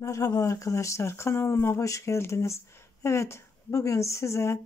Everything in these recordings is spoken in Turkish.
Merhaba arkadaşlar kanalıma hoş geldiniz. Evet bugün size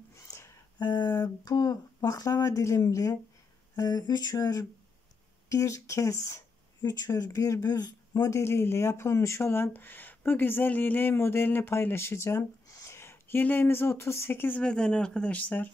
e, bu baklava dilimli 3 e, ör bir kez 3 ör bir büz modeliyle yapılmış olan bu güzel yeleği modelini paylaşacağım. Yeleğimiz 38 beden arkadaşlar.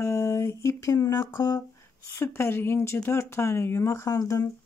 E, ipim Nako süper ince 4 tane yumak aldım.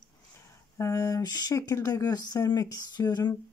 E, şu şekilde göstermek istiyorum.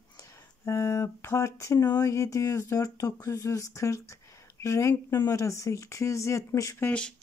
Ee, Partino 704 940 renk numarası 275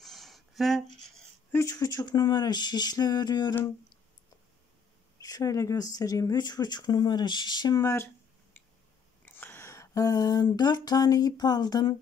ve 3,5 numara şişle örüyorum. Şöyle göstereyim. 3,5 numara şişim var. 4 ee, tane ip aldım.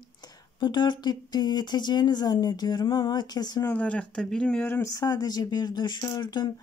Bu 4 ip yeteceğini zannediyorum ama kesin olarak da bilmiyorum. Sadece bir döş ördüm.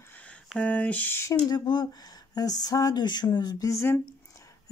Ee, şimdi bu e, sağ döşümüz bizim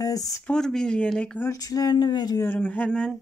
e, spor bir yelek ölçülerini veriyorum hemen.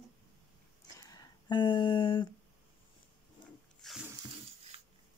E,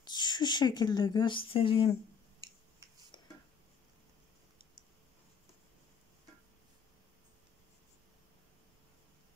şu şekilde göstereyim.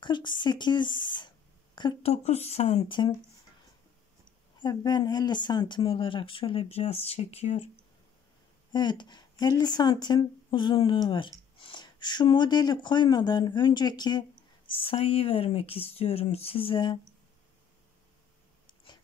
kırk sekiz kırk dokuz santim. Ben 50 santim olarak şöyle biraz çekiyor Evet 50 santim uzunluğu var şu modeli koymadan önceki sayıyı vermek istiyorum size.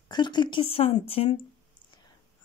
42 santim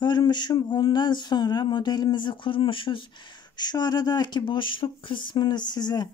örmüşüm. Ondan sonra modelimizi kurmuşuz. Şu aradaki boşluk kısmını size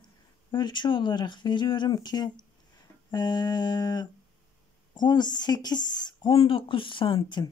ölçü olarak veriyorum ki 18 19 santim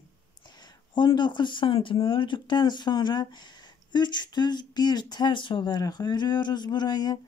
19 santim ördükten sonra 3 düz bir ters olarak örüyoruz burayı.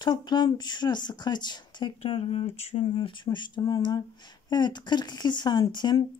Toplam şurası kaç? Tekrar ölçüm ölçmüştüm ama evet 42 santim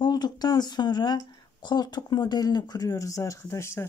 olduktan sonra koltuk modelini kuruyoruz arkadaşlar.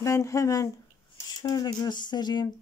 Ben hemen şöyle göstereyim.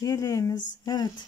Yeleğimiz evet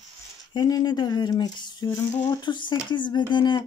enini de vermek istiyorum. Bu 38 bedene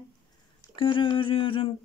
göre örüyorum.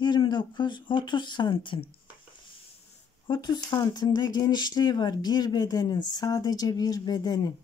29 30 santim. 30 santimde genişliği var. Bir bedenin sadece bir bedenin.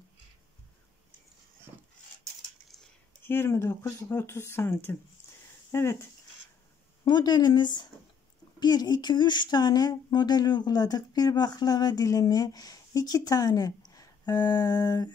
29 30 santim. Evet modelimiz 1 2 3 tane model uyguladık. Bir baklava dilimi 2 tane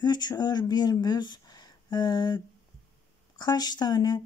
3 ör bir büz kaç tane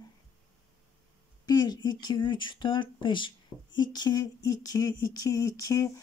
1 2 3 4 5 2 2 2 2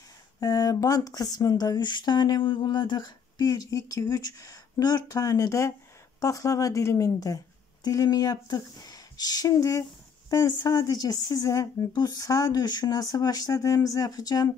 band kısmında 3 tane uyguladık. 1 2 3 4 tane de baklava diliminde. Dilimi yaptık. Şimdi ben sadece size bu sağ döşü nasıl başladığımızı yapacağım.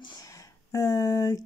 Ee,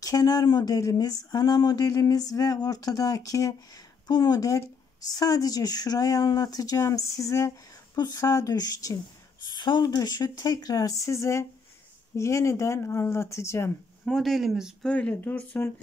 kenar modelimiz ana modelimiz ve ortadaki bu model. Sadece şurayı anlatacağım size bu sağ döş için sol döşü tekrar size yeniden anlatacağım. Modelimiz böyle dursun.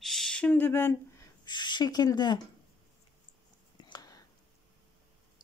Şimdi ben şu şekilde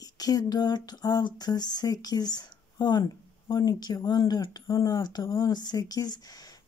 2, 4, 6, 8, 10, 12, 14, 16, 18,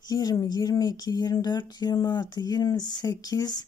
20, 22, 24, 26, 28,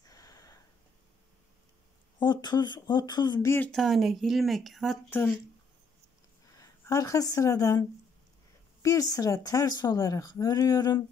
30, 31 tane ilmek attım arka sıradan bir sıra ters olarak örüyorum.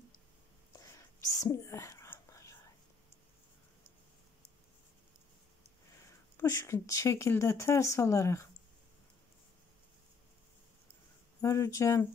Bismillahirrahmanirrahim. Bu şekilde ters olarak öreceğim.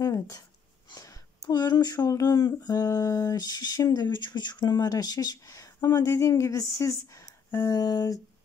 Evet. Bu örmüş olduğum e, şişim de 3,5 numara şiş. Ama dediğim gibi siz e,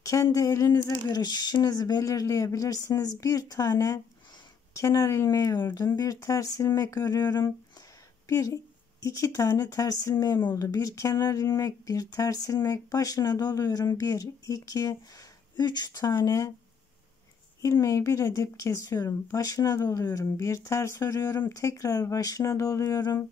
kendi elinize göre şişinizi belirleyebilirsiniz. Bir tane kenar ilmeği ördüm. Bir ters ilmek örüyorum. Bir iki tane ters ilmeğim oldu. Bir kenar ilmek, bir ters ilmek. Başına doluyorum. Bir, iki, üç tane ilmeği bir edip kesiyorum. Başına doluyorum. Bir ters örüyorum. Tekrar başına doluyorum.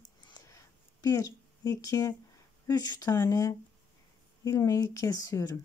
Bir, iki, üç tane ilmeği kesiyorum.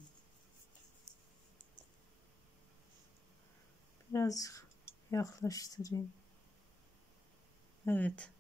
Birazcık yaklaştırayım. Evet.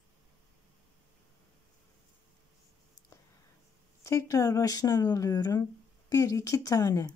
Tekrar başına doluyorum. Bir iki tane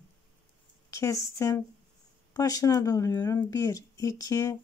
kestim. Başına doluyorum. Bir iki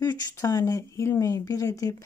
üç tane ilmeği bir edip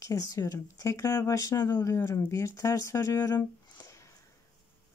kesiyorum. Tekrar başına doluyorum. Bir ters örüyorum.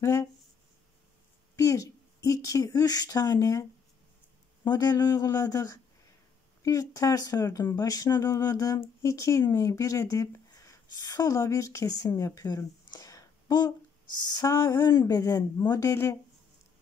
Ve bir iki üç tane model uyguladık. Bir ters ördüm. Başına doladım. iki ilmeği bir edip sola bir kesim yapıyorum. Bu sağ ön beden modeli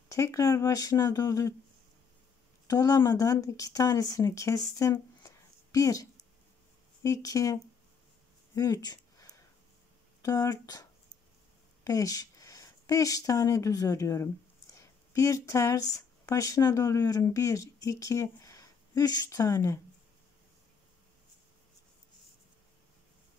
tekrar başına dolu dolamadan iki tanesini kestim. 1 2 3 4 5 5 tane düz örüyorum. Bir ters başına doluyorum. 1 2 3 tane.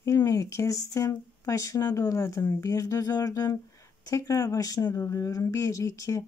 İlmeği kestim. Başına doladım. Bir düz ördüm. Tekrar başına doluyorum. 1 2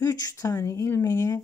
3 tane ilmeği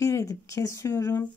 bir edip kesiyorum.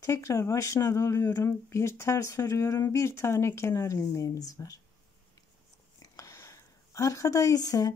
Tekrar başına doluyorum. Bir ters örüyorum. Bir tane kenar ilmeğimiz var. Arkada ise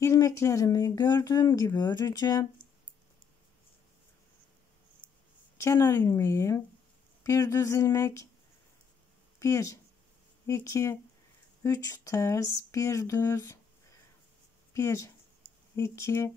ilmeklerimi gördüğüm gibi öreceğim kenar ilmeğim. Bir düz ilmek. 1 2 3 ters. Bir düz. 1 2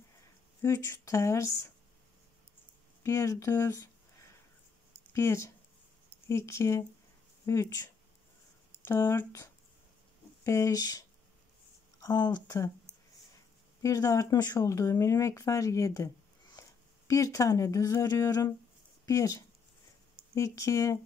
3 ters. Bir düz. 1 2 3 4 5 6 bir de artmış olduğum ilmek var 7 bir tane düz örüyorum 1 2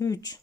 3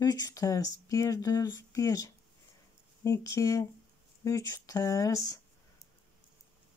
3 ters bir düz 1 2 3 ters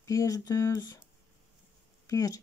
bir düz 1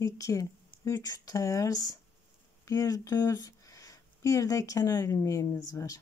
2 3 ters bir düz. Bir de kenar ilmeğimiz var.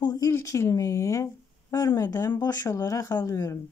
Bu ilk ilmeği örmeden boş olarak alıyorum.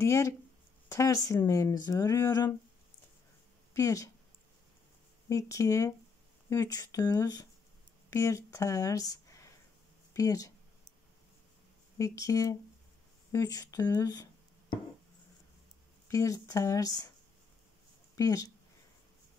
Diğer ters ilmeğimizi örüyorum. 1 2 3 düz bir ters 1 2 3 düz bir ters 1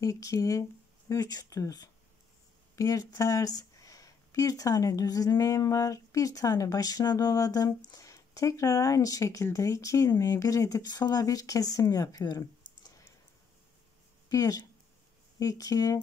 2 3 düz bir ters. Bir tane düz ilmeğim var. Bir tane başına doladım tekrar aynı şekilde iki ilmeği bir edip sola bir kesim yapıyorum 1 2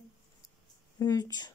3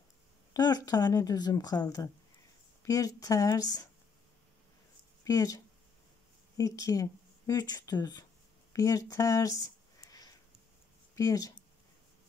4 tane düzüm kaldı. Bir ters 1 2 3 düz bir ters 1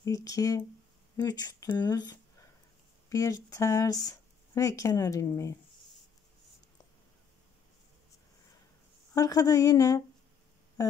2 3 düz bir ters ve kenar ilmeği. Arkada yine e,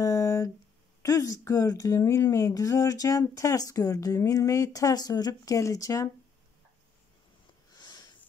düz gördüğüm ilmeği düz öreceğim ters gördüğüm ilmeği ters örüp geleceğim.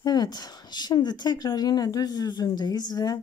Evet şimdi tekrar yine düz yüzündeyiz ve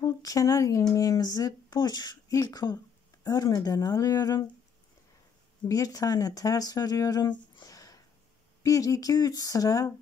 bu kenar ilmeğimizi boş ilk örmeden alıyorum. Bir tane ters örüyorum. 1 2 3 sıra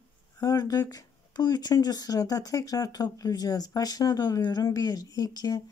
ördük bu üçüncü sırada tekrar toplayacağız başına doluyorum 1 2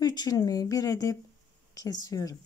3 ilmeği bir edip kesiyorum.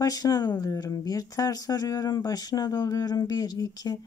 Başına doluyorum. Bir ters örüyorum. Başına doluyorum. 1 2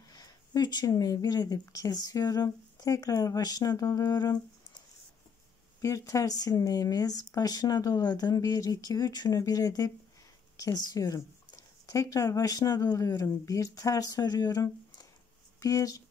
3 ilmeği bir edip kesiyorum. Tekrar başına doluyorum. Bir ters ilmeğimiz başına doladım. 1 2 3'ünü bir edip kesiyorum. Tekrar başına doluyorum. Bir ters örüyorum. Bir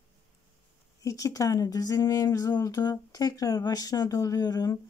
iki tane düz ilmeğimiz oldu. Tekrar başına doluyorum.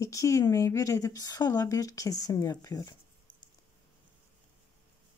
2 ilmeği bir edip sola bir kesim yapıyorum.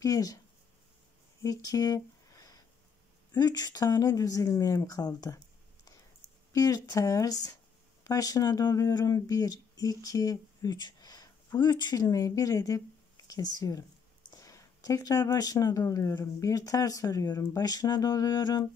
1 2 3 tane düz ilmeğim kaldı. Bir ters başına doluyorum. 1 2 3 bu 3 ilmeği bir edip kesiyorum. Tekrar başına doluyorum. Bir ters örüyorum. Başına doluyorum.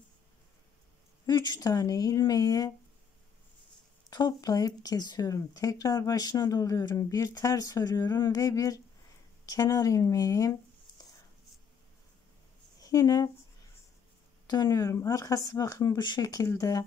3 tane ilmeği toplayıp kesiyorum. Tekrar başına doluyorum. Bir ters örüyorum ve bir kenar ilmeğim. Yine dönüyorum. Arkası bakın bu şekilde.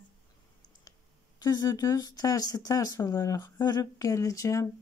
Düzü düz, tersi ters olarak örüp geleceğim.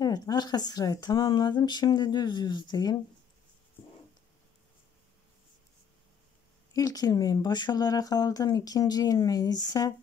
Evet, arka sırayı tamamladım. Şimdi düz yüzdeyim. İlk ilmeğimi boş olarak aldım. ikinci ilmeği ise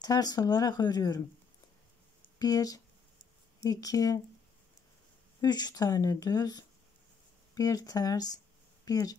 ters olarak örüyorum. 1 2 3 tane düz, bir ters, 1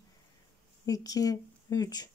2 3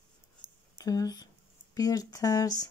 düz, bir ters,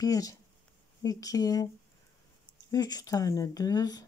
1 2 3 tane düz,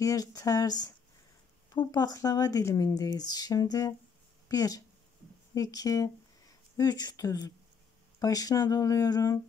bir ters. Bu baklava dilimindeyiz. Şimdi 1 2 3 düz başına doluyorum.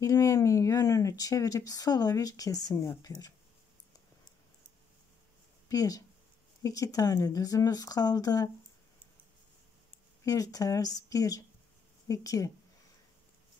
ilmeğimin yönünü çevirip sola bir kesim yapıyorum. 1 2 tane düzümüz kaldı. Bir ters 1 2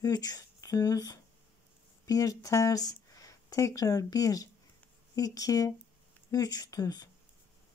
3 düz bir ters tekrar 1 2 3 düz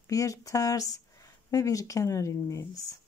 bir ters ve bir kenar ilmeğimiz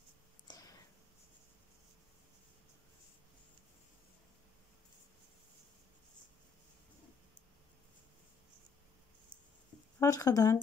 arkadan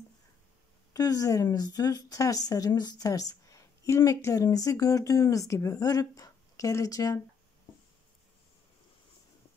düzlerimiz düz terslerimiz ters. İlmeklerimizi gördüğümüz gibi örüp geleceğim.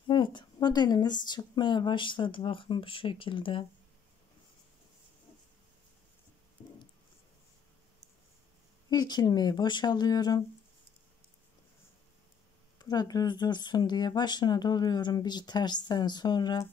Evet modelimiz çıkmaya başladı. Bakın bu şekilde. İlk ilmeği boşalıyorum. Burada düz dursun diye başına doluyorum bir tersten sonra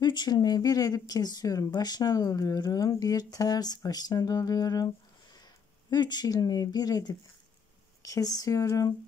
3 ilmeği bir edip kesiyorum. Başına doluyorum. Bir ters başına doluyorum. 3 ilmeği bir edip kesiyorum.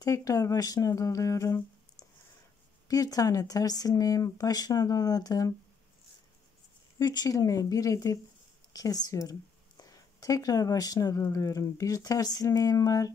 Tekrar başına doluyorum. Bir tane ters ilmeğim başına doladım. 3 ilmeği bir edip kesiyorum. Tekrar başına doluyorum. Bir ters ilmeğim var.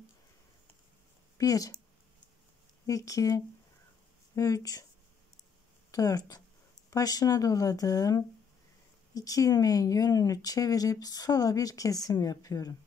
1 2 3 4 başına doladım. 2 ilmeğin yönünü çevirip sola bir kesim yapıyorum.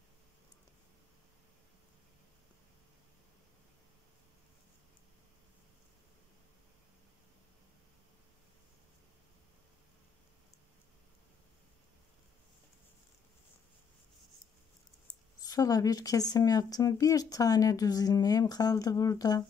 Sola bir kesim yaptım. Bir tane düz ilmeğim kaldı burada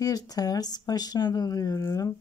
bir ters başına doluyorum.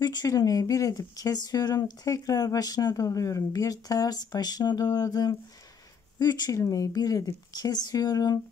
3 ilmeği bir edip kesiyorum. Tekrar başına doluyorum. Bir ters başına doladım. 3 ilmeği bir edip kesiyorum.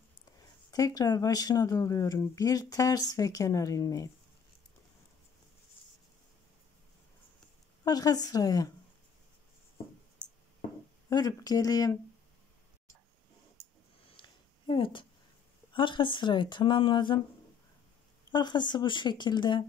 Tekrar başına doluyorum. Bir ters ve kenar ilmeği. Arka sıraya. Örüp geleyim. Evet. Arka sırayı tamamladım Arkası bu şekilde.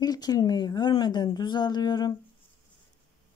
İlk ilmeği örmeden düz alıyorum.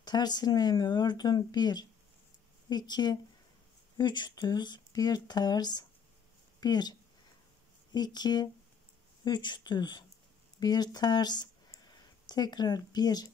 Ters ilmeğimi ördüm. 1 2 3 düz, 1 ters, 1 2 3 düz, 1 ters, tekrar 1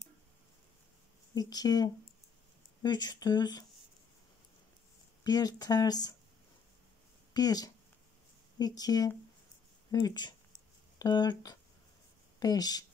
2 3 düz, 1 ters, 1 2 3 4 5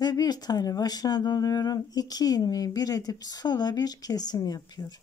ve bir tane başına doluyorum 2 ilmeği bir edip sola bir kesim yapıyorum.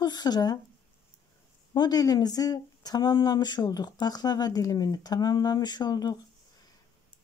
Bu sıra modelimizi tamamlamış olduk. Baklava dilimini tamamlamış olduk.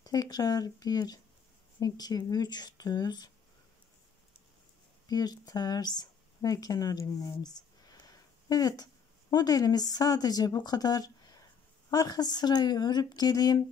Tekrar 1 2 3 düz bir ters ve kenar ilmeğimiz. Evet modelimiz sadece bu kadar. Arka sırayı örüp geleyim.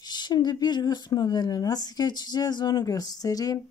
Şimdi bir üst modele nasıl geçeceğiz onu göstereyim.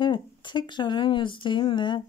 Evet tekrar ön yüzdeyim ve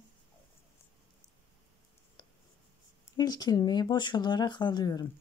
ilk ilmeği boş olarak alıyorum.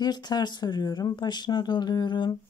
Bir ters örüyorum. Başına doluyorum.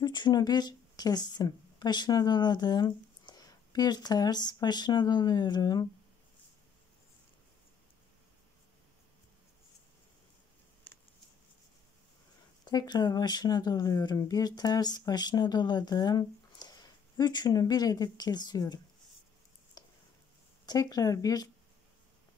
Üçünü bir kestim. Başına doladım. Bir ters başına doluyorum. Tekrar başına doluyorum. Bir ters başına doladım. Üçünü bir edip kesiyorum. Tekrar bir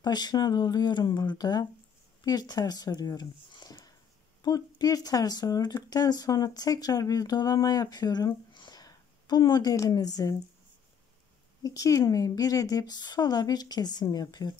başına doluyorum burada. Bir ters örüyorum. Bu bir ters ördükten sonra tekrar bir dolama yapıyorum. Bu modelimizin iki ilmeği bir edip sola bir kesim yapıyorum.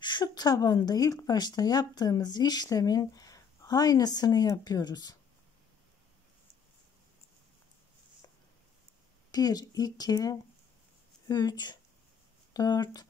Şu tabanda ilk başta yaptığımız işlemin aynısını yapıyoruz. 1 2 3 4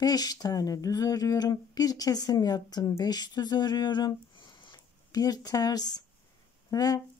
5 tane düz örüyorum. Bir kesim yaptım. 5 düz örüyorum. Bir ters ve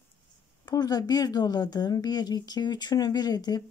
burada bir doladım. 1 2 3'ünü bir edip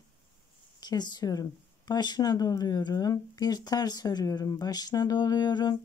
kesiyorum. Başına doluyorum. Bir ters örüyorum. Başına doluyorum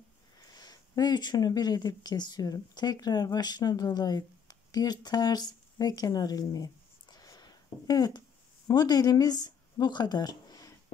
ve üçünü bir edip kesiyorum. Tekrar başına dolayıp bir ters ve kenar ilmeği. Evet modelimiz bu kadar.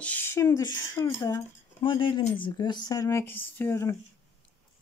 Şimdi şurada modelimizi göstermek istiyorum.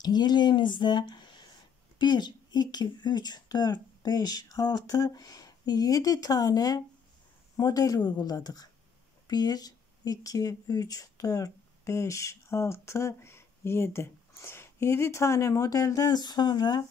Yeleğimizde 1 2 3 4 5 6 7 tane model uyguladık. 1 2 3 4 5 6 7 7 tane modelden sonra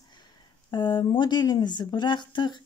e, modelimizi bıraktık.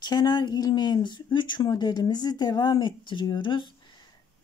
Kenar ilmeğimiz 3 modelimizi devam ettiriyoruz.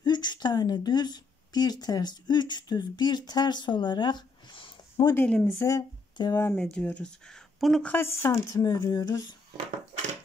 3 tane düz, bir ters, 3 düz, bir ters olarak modelimize devam ediyoruz. Bunu kaç santim örüyoruz?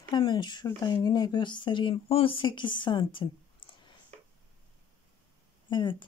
Hemen şuradan yine göstereyim. 18 santim. Evet.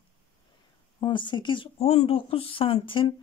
18 19 santim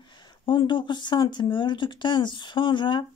19 santim ördükten sonra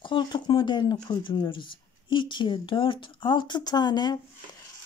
koltuk modelini kuyruyoruz. 2, 4, 6 tane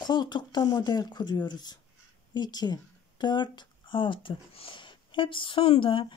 koltukta model kuruyoruz. 2, 4, 6. Hep sonda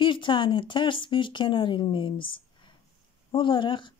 bir tane ters bir kenar ilmeğimiz olarak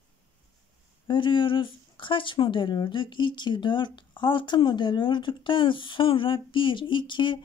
örüyoruz. Kaç model ördük? 2, 4, 6 model ördükten sonra 1, 2,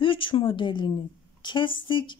3 modelini kestik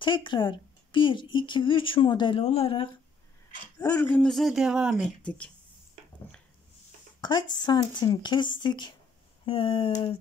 tekrar 1 2 3 model olarak örgümüze devam ettik. Kaç santim kestik? Ee,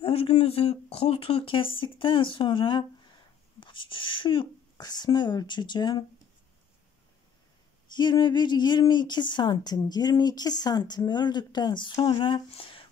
örgümüzü koltuğu kestikten sonra şu kısmı ölçeceğim. 21 22 santim 22 santim ördükten sonra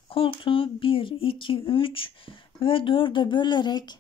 koltuğu 1 2 3 ve 4'e bölerek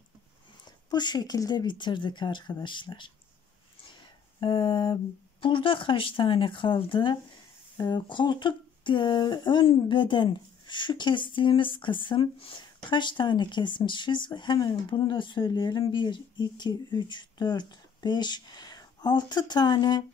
bu şekilde bitirdik arkadaşlar. Ee, burada kaç tane kaldı? Ee, koltuk e, ön beden şu kestiğimiz kısım kaç tane kesmişiz? Hemen bunu da söyleyelim. 1, 2, 3, 4, 5, 6 tane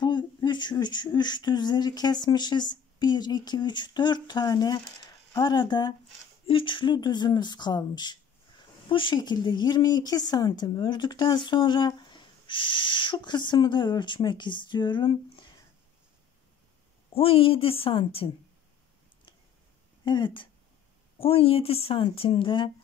bu 3, 3, 3 düzleri kesmişiz. 1, 2, 3, 4 tane arada üçlü düzümüz kalmış. Bu şekilde 22 santim ördükten sonra şu kısmı da ölçmek istiyorum. 17 santim. Evet. 17 santimde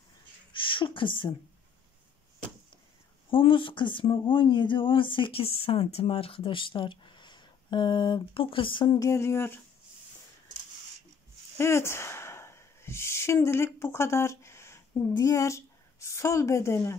şu kısım. Omuz kısmı 17-18 santim arkadaşlar. Ee, bu kısım geliyor. Evet. Şimdilik bu kadar. Diğer sol bedeni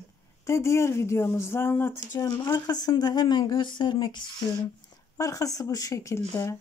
de diğer videomuzda anlatacağım. Arkasını da hemen göstermek istiyorum. Arkası bu şekilde.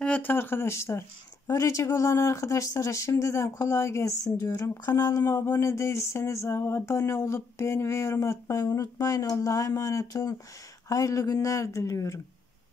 Evet arkadaşlar. Örecek olan arkadaşlara şimdiden kolay gelsin diyorum. Kanalıma abone değilseniz abone olup beğeni ve yorum atmayı unutmayın. Allah'a emanet olun. Hayırlı günler diliyorum.